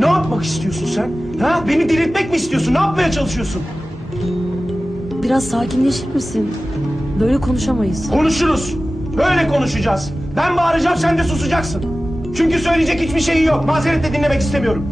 Ne yapmak istiyorsun sen? Ha? Beni diriltmek mi istiyorsun? Ne yapmaya çalışıyorsun? Biraz sakinleşir misin? Böyle konuşamayız. Konuşuruz. Böyle konuşacağız. Ben bağıracağım sen de susacaksın. Çünkü söyleyecek hiçbir şeyin yok. Mazeret de dinlemek istemiyorum.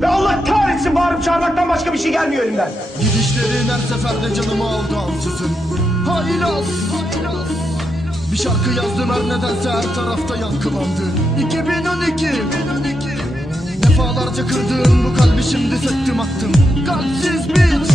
Ve Allah kahretsin bağırıp çağırmaktan başka bir şey gelmiyor elimden. Gidişlerin her seferde canımı aldı ansızın Haylaz Bir şarkı yazdım her nedense her tarafta yankılandı 2012 Defalarca kırdığım bu kalbi şimdi söktüm attım. Kalpsiz bit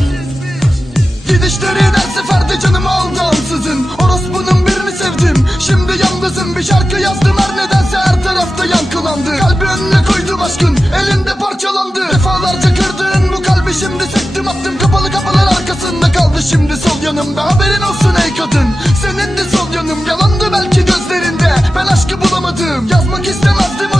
Gidişlerin her seferde canımı aldı ansızın. Orospunun birini sevdim Şimdi yalnızım. Bir şarkı yazdım her nedense her tarafta yankılandı. Kalbi önüne koydum aşkın elinde parçalandı. Defalarca kırdığın bu kalbi şimdi söktüm attım. Kapalı kapılar arkasında kaldı şimdi sol yanımda. Haberin olsun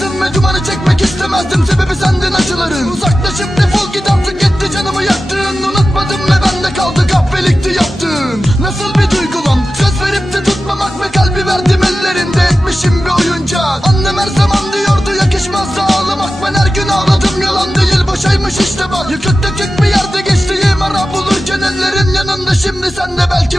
utansın Ve dumanı çekmek istemezdim. Sebebi sendin acıların. Uzaklaşıp defol git artık. Yetti canımı yaktın. Unutmadım ve bende kaldı. Kahvelikti yaptın. Nasıl bir duygu lan söz verip de tutmamak Ve kalbi verdim ellerinde. Etmişim bir oyuncak. Annem her zaman diyordu yakışmazsa ağlamak. Ben her gün ağladım. Yalan değil boşaymış işte bak. Yıkık dökük bir yerde geçtiğim ara bulurken ellerin yanında. Şimdi sen de belki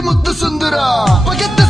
mutlusundur ha. Pakette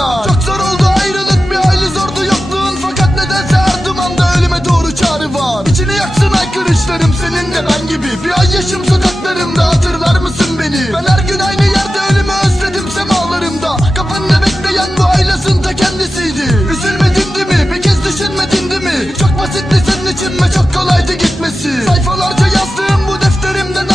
kadar Çok zor oldu ayrılık bir hayli zordu. Yokluğun Fakat nedense her dumanda ölüme doğru çağrı var. İçini yaksın aykırışlarım senin de ben gibi. Bir ay yaşım sokaklarımda hatırlar mısın beni? Ben her gün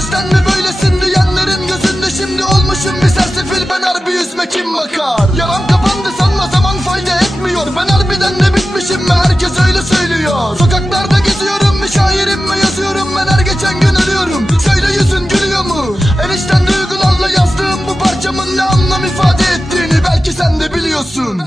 yüzden mi böylesin diyenlerin gözünde Şimdi olmuşum bir sersefil? Ben harbi yüzme kim bakar? Yalan kapandı sanma zaman fayda etmiyor. Ben harbiden de bitmişim ve herkes öyle söylüyor. Sokaklarda geziyorum bir şairim ve yazıyorum. Ben her geçen gün ölüyorum. Söyle yüzün gülüyor mu? Enişten duygularla yazdığım bu parçamın ne anlam ifade ettiğini Belki sen de biliyorsun